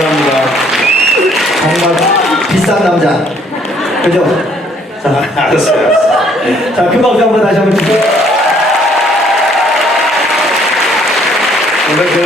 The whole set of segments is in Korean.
감사합니다. 정말 비싼 남자. 그죠? 자, 알았어요. 자, 큰 박수 한번 다시 한번 주세요. 오늘 그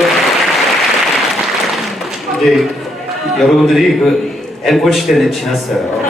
이제 여러분들이 그 앵콜 시대는 지났어요.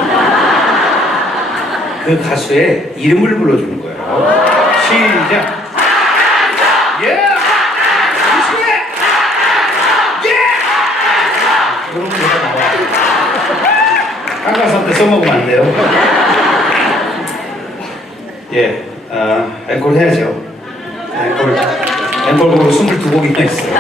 그 가수의 이름을 불러주는 거예요. 시작. 예. 이수혜. 예. 그럼 제가 나와요. 한가사한테 써먹으면 안 돼요. 예, 아, 앵콜 해야죠. 앵콜, 앵콜곡으로 22곡이나 있어요.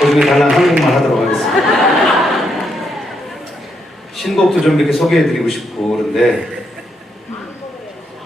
그 중에 달랑 한 곡만 하도록 하겠습니다. 신곡도 좀 이렇게 소개해드리고 싶고 그런데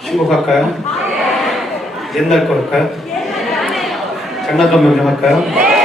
신곡 할까요? 옛날 거 할까요? 장난감 명령 할까요?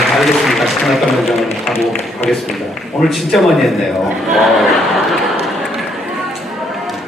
네, 알겠습니다. 장난감 명령을 하고 가겠습니다. 오늘 진짜 많이 했네요.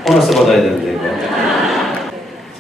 보너스 받아야 되는데 이거.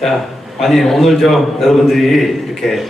자, 아니 오늘 저 여러분들이 이렇게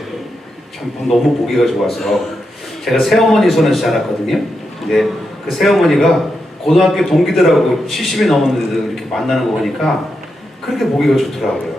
참 너무 보기가 좋아서 제가 새어머니 손에서 자랐거든요. 근데 그 새어머니가 고등학교 동기들하고 70이 넘었는데도 이렇게 만나는 거 보니까 그렇게 보기가 좋더라고요.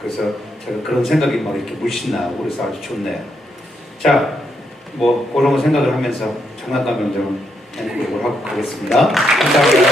그래서 제가 그런 생각이 막 이렇게 물씬 나고 그래서 아주 좋네요. 자, 뭐 그런 거 생각을 하면서 장난감 명령을 해보도록 하고 가겠습니다. 감사합니다.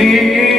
You.